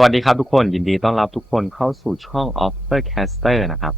สวัสดีครับทุกคนยินดีต้อนรับทุกคนเข้าสู่ช่อง Offer Caster นะครับ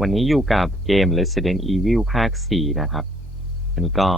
วันนี้อยู่กับเกม Resident Evil ภาค 4 นะครับ อันนี้ก็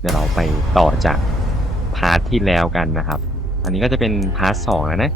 เดี๋ยวเราไปต่อจากพาร์ทที่แล้วกันนะครับ อันนี้ก็จะเป็นพาร์ทสองแล้วนะ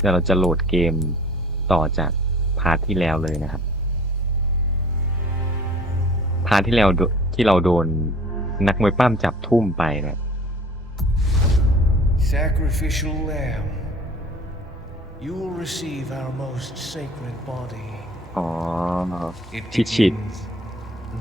เดี๋ยวเราจะโหลดเกมต่อจากพาร์ทที่แล้วเลยนะครับ พาร์ทที่แล้วที่เราโดนนักมวยปั้มจับทุ่มไปเนะ Sacrificial lamb, you will receive our most sacred body. อ๋อ It ที่ฉีด begins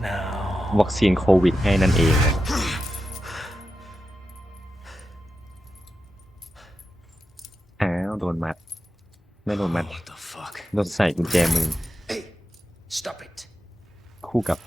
now. วัคซีนโควิดให้นั่นเองนะอ้าวโดนมัด ไม่โดนมัด What the fuck? โดนใส่กุญแจมือ Hey, stop it. คู่กับ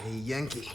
Hey, Yankee.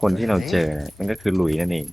คนที่เราเจอนะมันก็คือหลุยนั่นเอง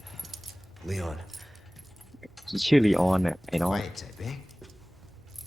Leon, ชื่อลีออนน่ะไอ้น้อง Quiet type, eh?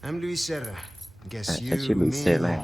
I'm Luis Serra. Guess Uh, you that's you, Luis may Serra. know.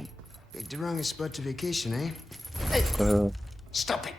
Picked the wrongest spot to vacation, eh? เออ Stop it.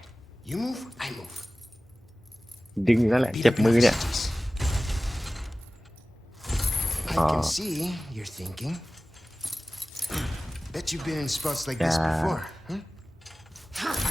You move, I move. ดึงอยู่นั่นแหละ Beat เจ็บ up in มือ our เนี่ย cities. I Ah. can see you're thinking. Bet you've been in spots like this Yeah. before, huh?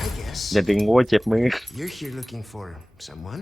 I guess อย่าดึงโว้ยเจ็บมือ you're here looking for someone.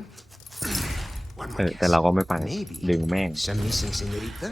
One เอ more อแต่ guess. เราก็ไม่ไป Maybe ดึงแม่ง some missing señorita.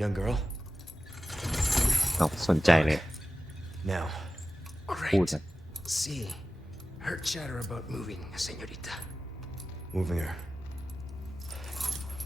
young girl. เอาสนใจเลย Now, พูด Great. นะ See, heard chatter about moving, señorita. moving her.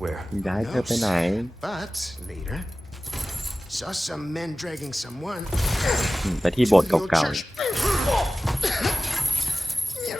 Where? ย้ายเธอไปไหน But later, saw some men dragging someone อืมไปที่โบสถ์ to the old เก่า church. ๆ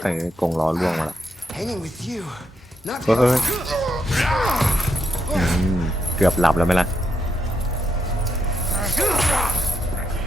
เออกงล้อล่วงมาละ Hanging with you, not เฮ้ย อืมเกือบหลับแล้วไหมล่ะ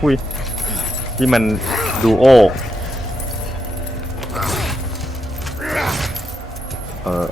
อุ้ย ที่มันดูโอเออ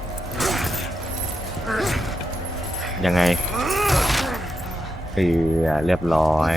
ยังไงเออเรียบร้อย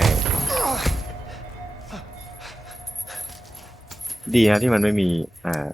ดีนะที่มันไม่มี อ่า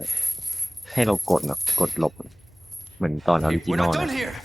ให้เรากดเนาะกดหลบ เหมือนตอนออริจิ We're นอล not นะ done here.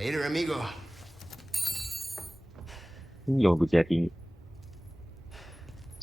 Later, amigo. โยนกุญแจทิ้ง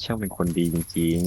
ช่างเป็นคนดีจริง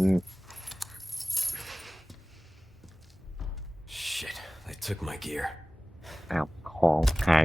Shit, they took my gear. ๆ อ้าว ของหาย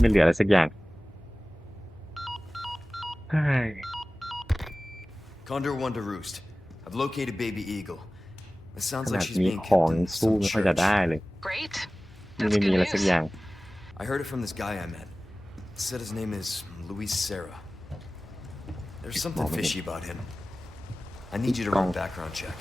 ไม่เหลืออะไรสักอย่างเฮ้ย Condor One to Roost. I've located Baby Eagle. It ข sounds นา like ด she's มี being ของ kept in สู้ some ไม่ค่อยจะ church. ได้เลย Great. นี่ That's ไม่มี good อะไรสักอย่าง news. I heard it from this guy I met. Said his name is Luis Serra. There's something Oh, man. fishy about him. I need you to run a background check.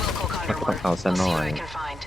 We'll call Condor What One. the hell's We'll see what I annoying? can find.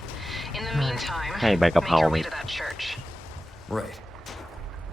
In the meantime, Hey, make bike up your how way me. to that church. Right.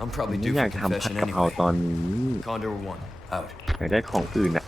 I'm probably ไม่ due อยา for กทำผัด confession กะเพรา anyway. ตอนนี้ Condor One, out. อยากได้ของอื่นอะ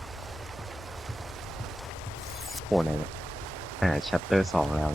โหไหนเนี่ยอ่าชัปเตอร์สองแล้ว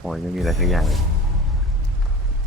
โอ้ยไม่มีอะไรสักอย่างเลย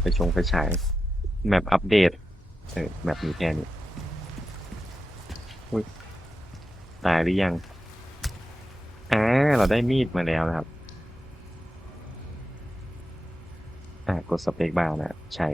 ไปชงไปฉายแมปอัปเดต เออแมปมีแค่นี้ตายหรือยังอ่าเราได้มีดมาแล้วนะครับอ่ากดสเปกบาร์นะใช่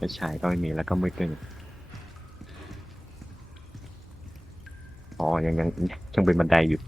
ไปฉายก็ไม่มีแล้วก็มืดด้วยอ๋อยังยังยังเป็นบันไดอยู่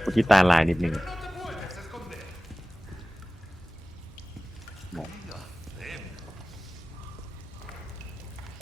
เมื่อกี้ตาลายนิดนึง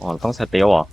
อ๋อต้องสเตลเหรอ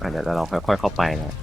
อเดี๋ยวเราค่อยๆเข้าไปนะ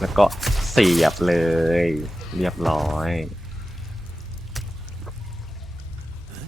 แล้วก็เสียบเลย เรียบร้อย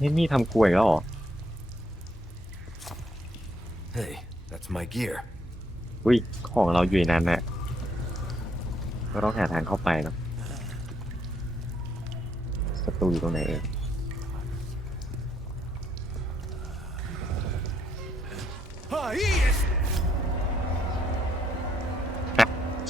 นี่นี่ทำกล้วยแล้วเหรอ Hey, that's my gear. อุ้ยของเราอยู่ในนั้นน่ะก็ต้องหาทางเข้าไปเนอะประตูอยู่ตรงไหนเอ่ย Ah, he is.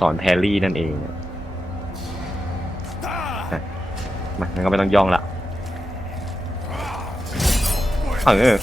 สอนแพรรี่นั่นเองอะ มางั้นก็ไม่ต้องย่องละเออ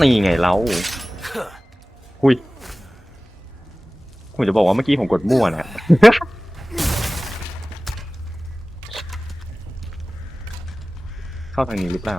นี่ไงเราคุยผมจะบอกว่าเมื่อกี้ผมกดมั่วนะเข้าทางนี้หรือเปล่า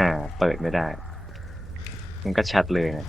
อ่า เปิดไม่ได้ มันก็ชัดเลยนะ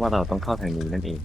ว่าเราต้องเข้าทางนี้นั่นเอง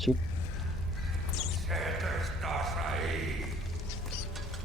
ชิป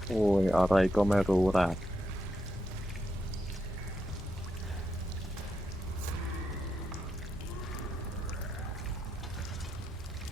โอ้ย อะไรก็ไม่รู้ล่ะ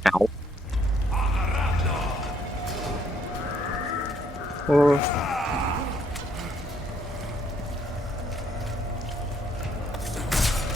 เอาโอ้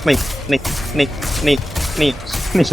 ไม่นี่นี่นี่นี่นี่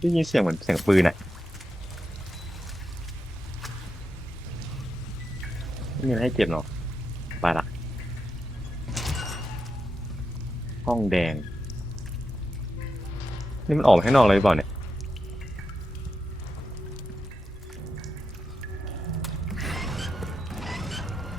ได้ยินเสียงเหมือนเสียงปืนอะไม่มีอะไรให้เก็บหรอกไปละห้องแดง นี่มันออกมาข้างนอกเลยหรือเปล่าเนี่ย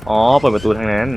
อ๋อ เปิดประตูทางนั้น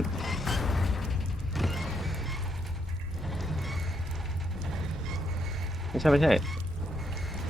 ช่ไม่ใช่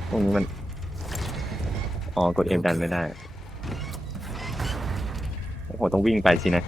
ตรงนี้มัน อ๋อ กดเอ็มดันไม่ได้ โอ้โห ต้องวิ่งไปสินะ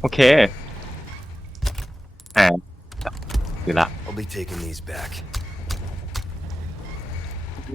โอเค อ่าคือละ I'll be taking these back.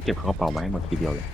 เก็บเข้ากระเป๋ามาให้หมดทีเดียวเลย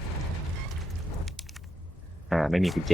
อ่า ไม่มีกุญแจ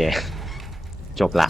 จบละ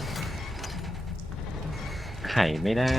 ไขไม่ได้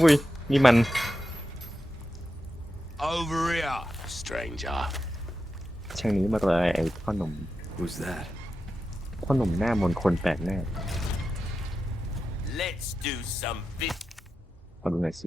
อุ้ยนี่มัน Over here, stranger. ช่างนี้มาเลยไอ้พ่อหนุ่ม Who's that? พ่อหนุ่มหน้ามนต์คนแปลกหน้า Let's do some bit. ขอดูหน่อยสิ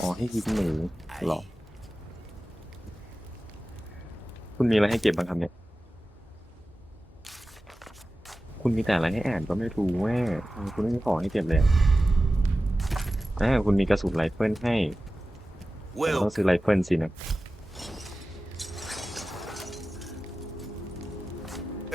อ๋อให้ฮิตหนูหรอ คุณมีอะไรให้เก็บบ้างครับเนี่ย คุณมีแต่อะไรให้อ่านก็ไม่รู้แม่คุณไม่มีของให้เก็บเลยอะอ่าคุณมีกระสุนไรเฟิลให้เราต้องซื้อไรเฟิลสินะ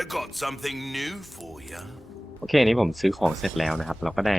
I got something new for you. โอเคอันนี้ผมซื้อของเสร็จแล้วนะครับ เราก็ได้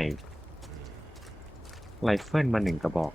ไรเฟิลมาหนึ่งกระบอก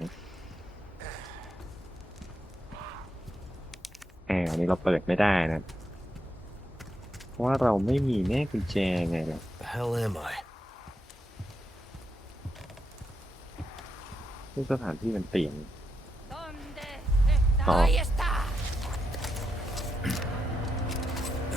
อบอันนี้เราเปิดไม่ได้นะเพราะว่าเราไม่มีแม่กุญแจไงล่ะ The hell am I? ซึ่งสถานที่มันเปลี่ยน ¿Dónde Oh. está? Ahí está.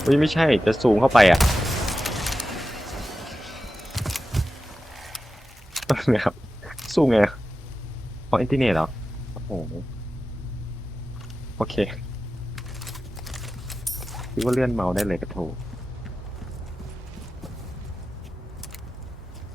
เฮ้ยไม่ใช่จะซูมเข้าไปอะนะครับซูมไงเพราะอินเทอร์เน็ตเหรอโอ้โหโอเค คิดว่าเลื่อนเมาส์ได้เลยกระโถ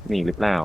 มีอีหรือเปล่า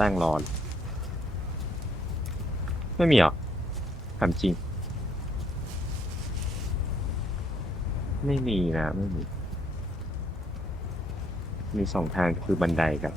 ตั้งรอน ไม่มีหรอถามจริง ไม่มีนะ ไม่มี มีสองทางคือบันไดกับ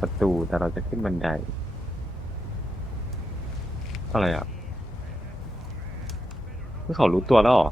ประตูแต่เราจะขึ้นบันได อะไรอะเมื่อเขารู้ตัวแล้วหรอ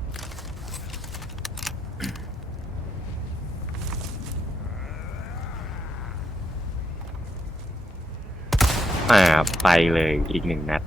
อ่า ไปเลยอีกหนึ่งนัด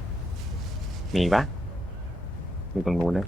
มีปะมีตรงนู้นนะ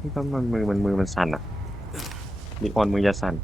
ที่มันมือมันมือมันสั่นอะดิออนมือจะสั่น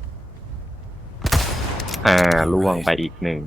อ่าล่วงไปอีกหนึ่ง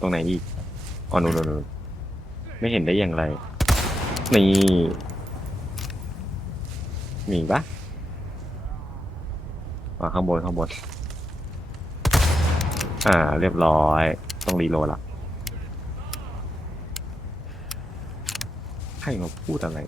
ตรงไหนอีก อ๋อนู่นนู่นนู่นไม่เห็นได้อย่างไร นี่ มีปะอ่าข้างบนข้างบน อ่า เรียบร้อย ต้องรีโหลดละใครมาพูดอะไร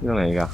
เรื่องไหนกัน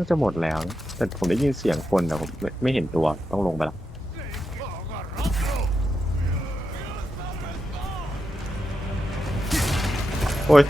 น่าจะหมดแล้ว แต่ผมได้ยินเสียงคนแต่ผมไม่ไม่เห็นตัวต้องลงไปละโอ้ย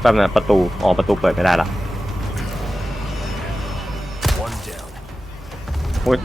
แป๊บนะประตูอ๋อประตูเปิดไม่ได้ละโอ้ย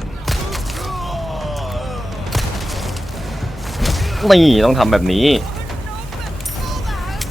นี่ต้องทำแบบนี้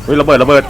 อุ้ยระเบิดระเบิด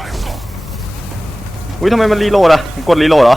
อุ้ยทำไมมันรีโหลดอะมันกดรีโหลดเหรอ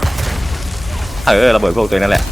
เออระเบิดพวกตัวนั่นแหละ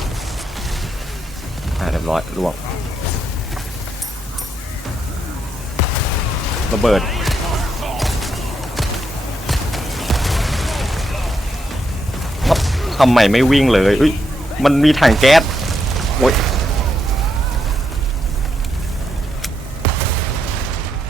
อ่าเรียบร้อยล่วงระเบิด ทำไมไม่วิ่งเลยอุ้ยมันมีถังแก๊สโอ้ย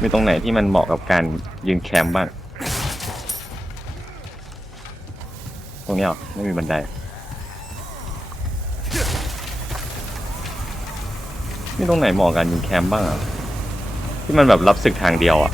มีตรงไหนที่มันเหมาะกับการยืนแคมป์บ้าง รงนี้หรอไม่มีบันไดมีตรงไหนเหมาะกับการยิงแคมป์บ้างอะ ที่มันแบบรับศึกทางเดียวอะ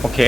โอเค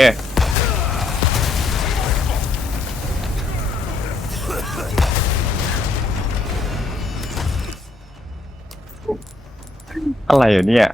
อะไรอยู่เนี่ย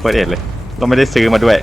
เปิดเอ็ดเลย เราไม่ได้ซื้อมาด้วย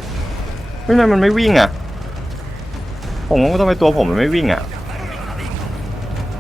ไม่ทำไมมันไม่วิ่งอะ ผมว่าทำไมตัวผมมันไม่วิ่งอะ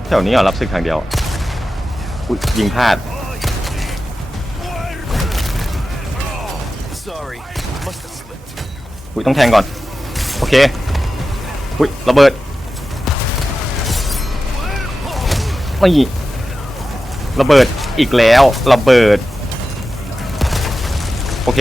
แถวนี้เหรอรับศึกทางเดียวอุ๊ยยิงพลาด Sorry. Must have slipped. อุ้ยต้องแทงก่อน โอเค อุ้ยระเบิดไม่ระเบิดอีกแล้ว ระเบิด โอเค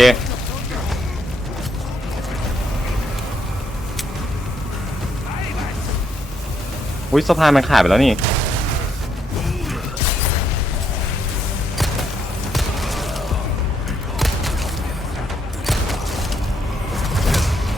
อุ้ยสะพานมันขาดไปแล้วนี่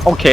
โอเค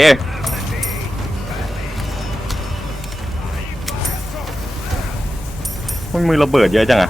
มันมือระเบิดเยอะจังอะ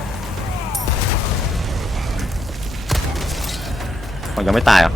อ๋อยังไม่ตายเหรอ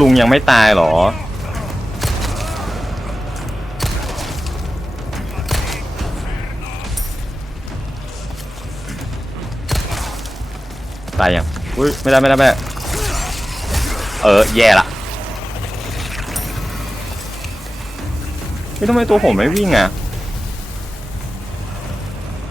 ลุงยังไม่ตายเหรอ ตายยังอุ้ยไม่ได้ไม่ได้ไม่ได้เออแย่ละไม่ทำไมตัวผมไม่วิ่งอะ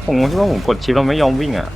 ผมคิดว่าผมกดชิปแล้วไม่ยอมวิ่งอะ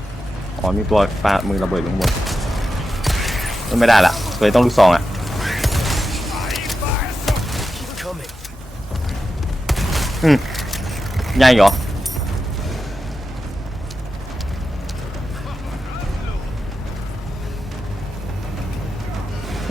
อ๋อมีตัวปลามือระเบิดอยู่ข้างบนไม่ได้ละเลยต้องลูกซองอะ Keep coming. ง่เหรอ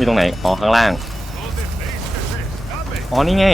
มีตรงไหน อ๋อ ข้างล่าง อ๋อ นี่ไง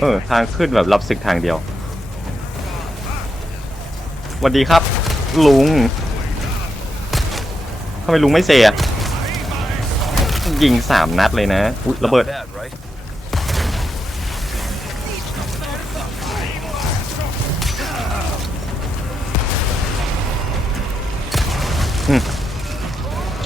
เออ ทางขึ้นแบบรับศึกทางเดียวสวัสดีครับ ลุงทำไมลุงไม่เสียยิงสามนัดเลยนะ อุ๊ยระเบิด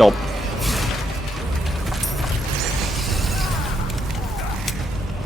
จบ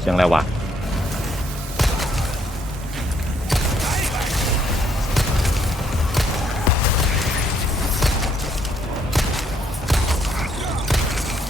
สียงอะไรวะ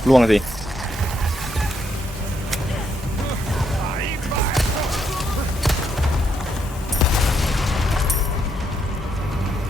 ล่วงสิ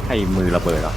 ให้มือระเบิดเหรอ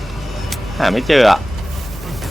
หาไม่เจออะ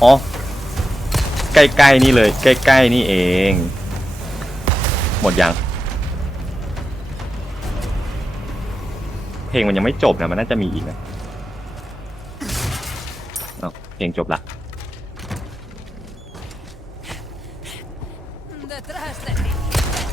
อ๋อ ใกล้ๆนี่เลย ใกล้ๆนี่เอง หมดยัง เพลงมันยังไม่จบนะ มันน่าจะมีอีกนะเอาเพลงจบละ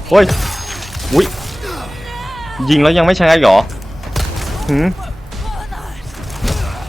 โอ้ย อุ้ย ยิงแล้วยังไม่ชะงักเหรอหืม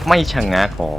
ไม่ชะงักหรอ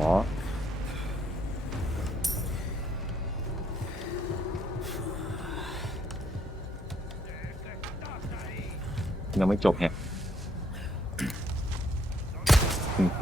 ยังไม่จบแฮะ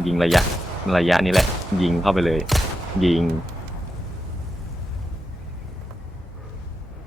ยิงระยะ ระยะนี้แหละ ยิงเข้าไปเลย ยิง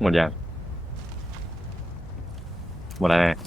หมดยังหมดแล้วนะ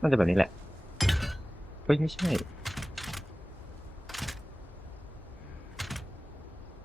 น่าจะแบบนี้แหละ เฮ้ย ไม่ใช่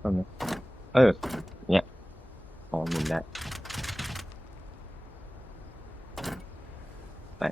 ตรงนี้เออ เนี่ยอ๋อหมุนได้ไป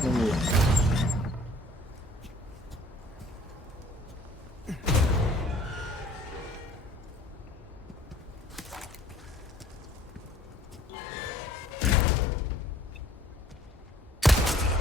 ไม่มี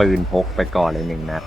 ปืนพกไปก่อนเลยหนึ่งนัด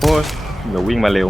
โอ้ยเดี๋ยววิ่งมาเร็ว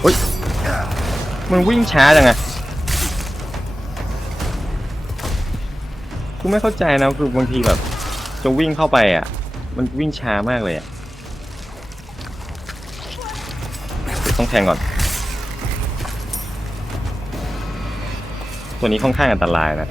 เฮ้ย มันวิ่งช้าจังอะกูไม่เข้าใจนะคือบางทีแบบ จะวิ่งเข้าไปอะ มันวิ่งช้ามากเลยอะ ต้องแทงก่อน ตัวนี้ค่อนข้างอันตรายนะ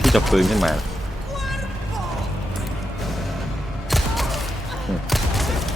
ที่จะฟื้นขึ้นมา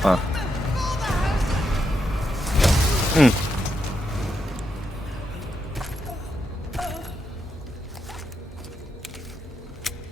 อะอืม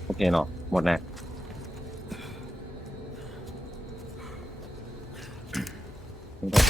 โอเคเนาะหมดแล้วนี่ก็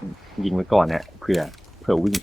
อืมยิงไว้ก่อนเนะเผื่อเผื่อวิ่ง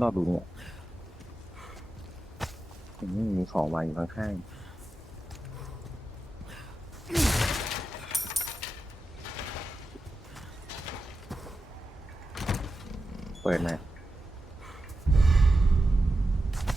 รอบดูเนี่ยอืมมีของวางอยู่ข้างๆเปิดม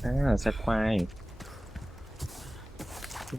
อ่าแซดควาย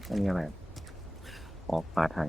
อันนี้อะไร ออกปลาทาง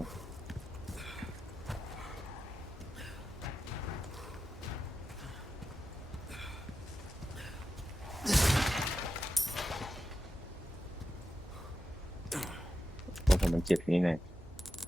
เจ็บนี่ไง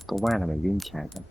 ก็ว่าทำไมวิ่งช้ากัน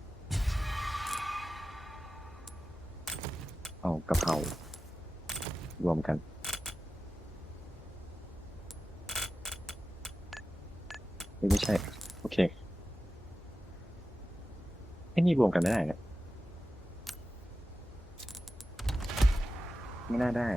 เอากะเพรารวมกันไม่ไม่ใช่ โอเคไอ้นี่รวมกันไม่ได้นะไม่น่าได้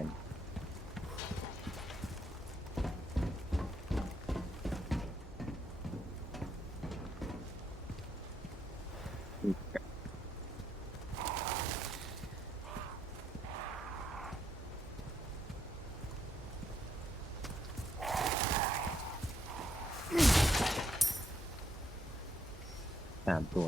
ามตัว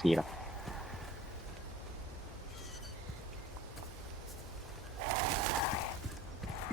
สี่หรอ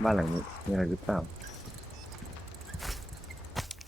บ้านหลังนี้มีอะไรหรือเปล่า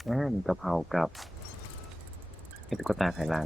อ่ามีกะเพรากับไอ้ตุ๊กตาไข่ลาน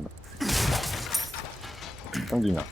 ต้องยิงเหรอ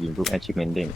ยิงรูป achievement เด้ง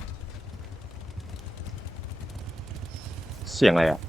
เสียงอะไรอะ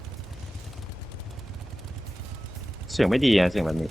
สียงไม่ดีอะเสียงแบบนี้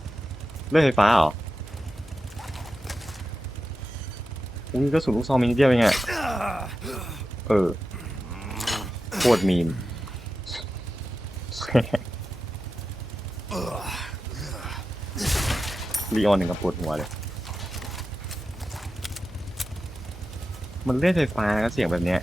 เลื่อยไฟฟ้าเหรออุ้ยก็สุนลูกซองมีนิดเดียวเองอะเออโคตรมีมลีออนหนึ่งกับปวดหัวเลย มันเลื่อยไฟฟ้าก็เสียงแบบเนี้ย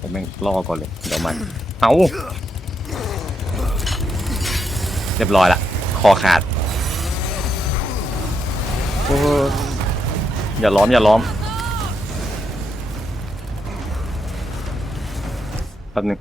ผมแม่งรอก่อนเลย เดี๋ยวมัน เอาเรียบร้อยละ คอขาดอยอย่าล้อม อย่าล้อมแป๊บนึง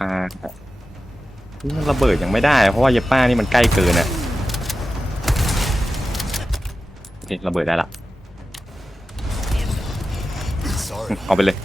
อ่ามันระเบิดยังไม่ได้ เพราะว่าเยป้านี่มันใกล้เกินอะโอเคระเบิดได้ละ เอาไปเลย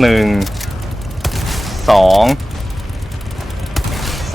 หนึ่งสอง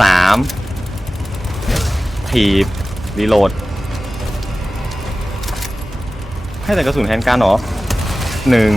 สามถีบรีโหลด ให้แต่กระสุนแทนการเหรอหนึ่ง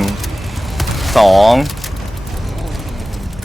สอง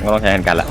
ก็ต้องใช้แทนกันละ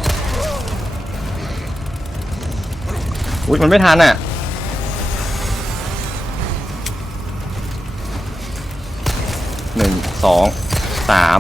อุ้ยมันไม่ทันอะหนึ่งสองสาม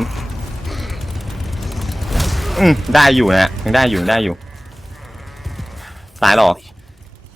อืมได้อยู่นะยังได้อยู่ได้อยู่ตายหรอ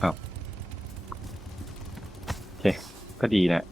อ้าวโอเค ก็ดีนะ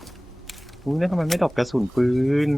อุ้ยแล้วทำไมไม่ดรอกกระสุนปืน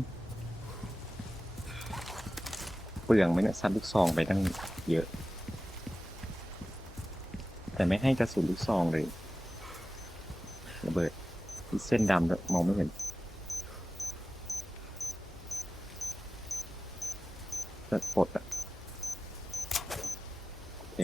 เปลืองไหมเนี่ยซัดลูกซองไปตั้งเยอะ แต่ไม่ให้กระสุนลูกซองเลยระเบิดเส้นดำด้วยมองไม่เห็นเปิดปลดอะโอเค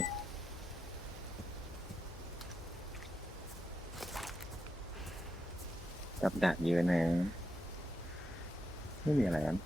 กับดักเยอะนะ ไม่มีอะไรกัน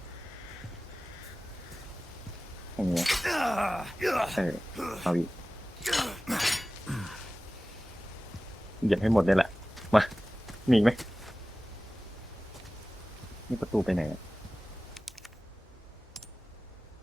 อย่างเงี้ยเออเอาอีกหยิบให้หมดเลยแหละ มา มีไหมนี่ประตูไปไหนอะ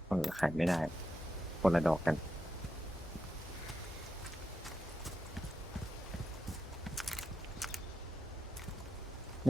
เออขายไม่ได้ คนละดอกกัน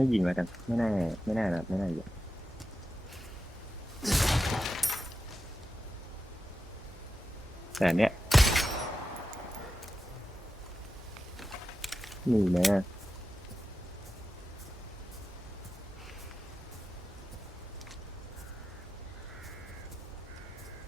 ไม่ยิงแล้วกัน ไม่แน่ไม่แน่นะไม่แน่อยู่แต่เนี้ยมีไหม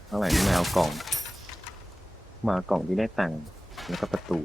เท่าไหร่ที่มาเอากล่อง มาเอากล่องที่ได้ตังค์แล้วก็ประตู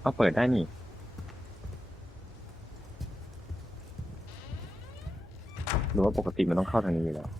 เอาเปิดได้นี่ รือว่าปกติมันต้องเข้าทางนี้อยู่แล้ว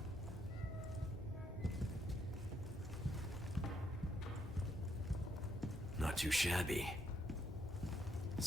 Not too shabby.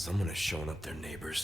Someone has shown up their neighbors.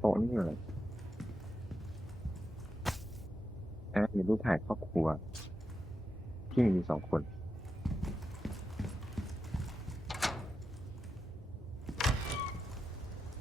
โต๊ะนี่คืออะไรอะมีรูปถ่ายครอบครัว ที่มีอยู่สองคน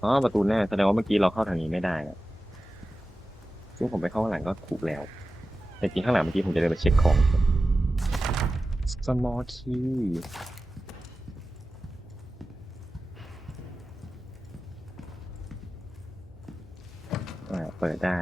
อ๋อ ประตูแน่แสดงว่าเมื่อกี้เราเข้าทางนี้ไม่ได้นะ ซึ่งผมไปเข้าข้างหลังก็ถูกแล้ว แต่จริงข้างหลังเมื่อกี้ผมจะเดินไปเช็คของ small key อ่าเปิดได้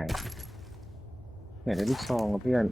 อยากได้ลูกซองอะเพื่อน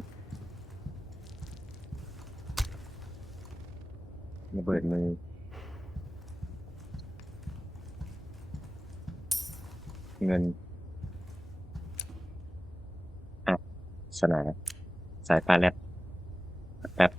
ระเบิดมือเงิน อะ สนา สายปลาแลบแป๊บ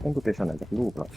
ต้องดูเป็นสนาจากรูปหรอ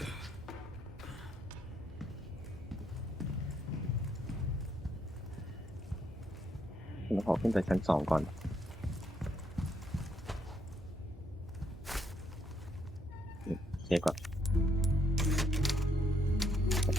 ผมขอขึ้นไปชั้นสองก่อนเซฟก่อน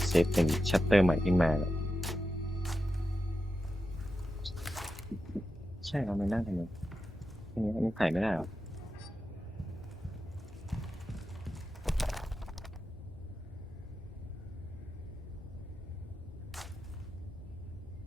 เซฟเป็นชัตเตอร์ใหม่ขึ้นมาเลย ใช่เราไม่นั่งทำไมอันนี้อันนี้ถ่ายไม่ได้หรอ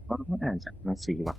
เราต้องอ่านจากหนังสือว่ะ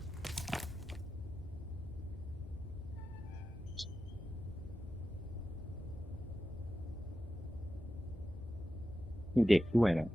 มีเด็กด้วยนะ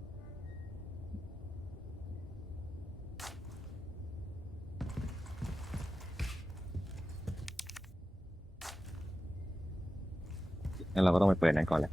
งั้นเราก็ต้องไปเปิดนั้นก่อนแหละ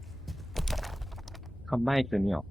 คำใบ้คือนี่หรอ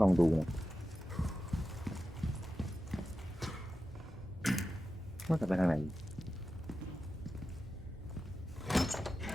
ลองดูนะว่าจะไปทางไหน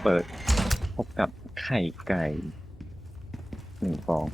เปิดพบกับไข่ไก่หนึ่งฟอง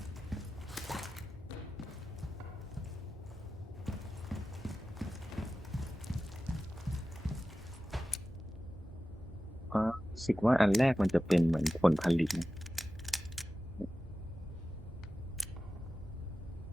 สึกว่าอันแรกมันจะเป็นเหมือนผลผลิต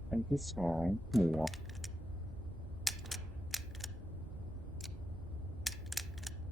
อันที่สองหมวก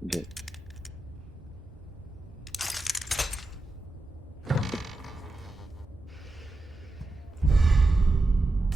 เด็ก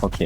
โอเค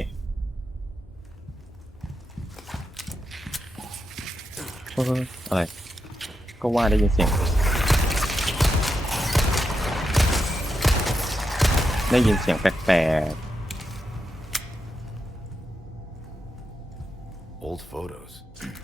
อะไร ก็ว่าได้ยินเสียง ได้ยินเสียงแปลก Old photos.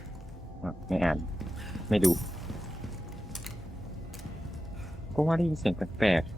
ๆอะไม่อ่าน ไม่ดู ก็ว่าได้ยินเสียงแปลกๆ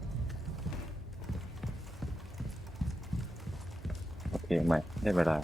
โอเคใหม่ได้เวลา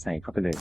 ใส่เข้าไปเลย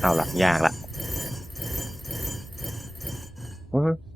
เอาละยากละเฮ้ยหมุนไม่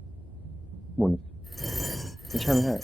ใช่ไม่ใช่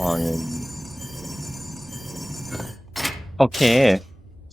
อ๋อเงินโอเค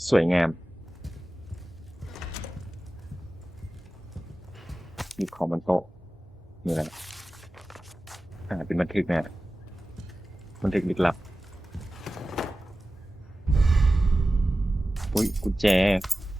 สวยงาม หยิบของบนโต๊ะมีอะไรอ่าเป็นบันทึกนะบันทึกลึกลับอุ้ยกุญแจ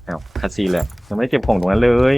อ้าวคาซีเลยยังไม่ได้เก็บของตรงนั้นเลย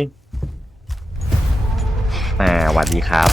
อ่าหวัดดีครับ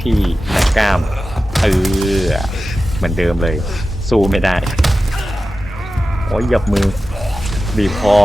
พี่นักกล้าม เออ เหมือนเดิมเลย สู้ไม่ได้ โอ้ยหยับมือ บีบคอ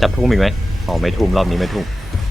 จับทุ่มอีกไหมอ๋อไม่ทุ่มรอบนี้ไม่ทุ่ม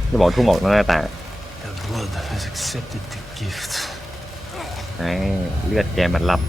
จะบอกทุ่มออกหน้าตา The blood has accepted the gift. ไอ้เลือดแกมันรับ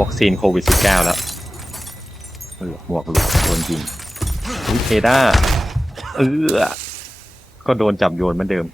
วัคซีนโควิด -19 แล้วเออหมวกหลุดโดนยิงอุ้ยเคด้าเออ ก็โดนจับโยนเหมือนเดิม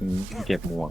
อืมเก็บหมวก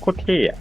โคตรเท่อะ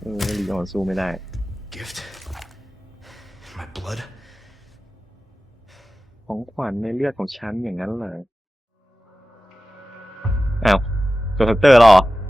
เออลีออนสู้ไม่ได้ Gift? My blood? ของขวัญในเลือดของฉันอย่างนั้นเลยอ้าวจบชัปเตอร์แล้วเหรอ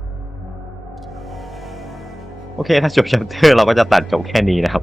โอเค ถ้าจบชัปเตอร์เราก็จะตัดจบแค่นี้นะครับ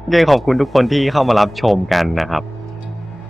โอเคขอบคุณทุกคนที่เข้ามารับชมกันนะครับ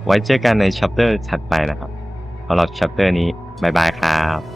ไว้เจอกันในชัปเตอร์ถัดไปนะครับสำหรับชัปเตอร์นี้บ๊ายบายครับ